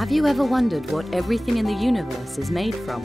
Have you ever wondered what everything in the universe is made from?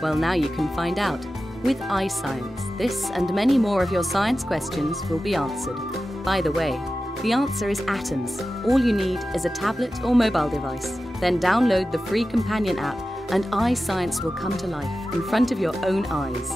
Well, now you can find out. With iScience, this and many more of your science questions will be answered. By the way, the answer is atoms. All you need is a tablet or mobile device. Then download the free companion app and iScience will come to life in front of your own eyes.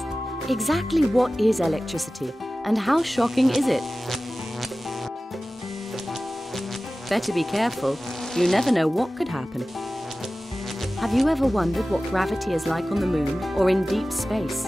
Exactly what is electricity and how shocking is it? Better be careful, you never know what could happen. Have you ever wondered what gravity is like on the moon or in deep space?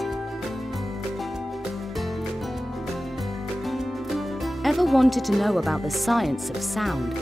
Ever wanted to know about the science of sound?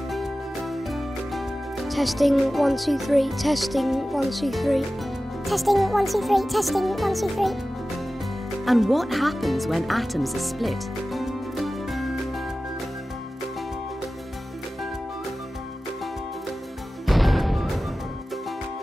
Testing one, two, three. Testing one, two, three. Testing one, two, three. Testing one, two, three. And what happens when atoms are split?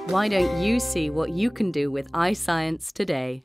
Why don't you see what you can do with iScience today?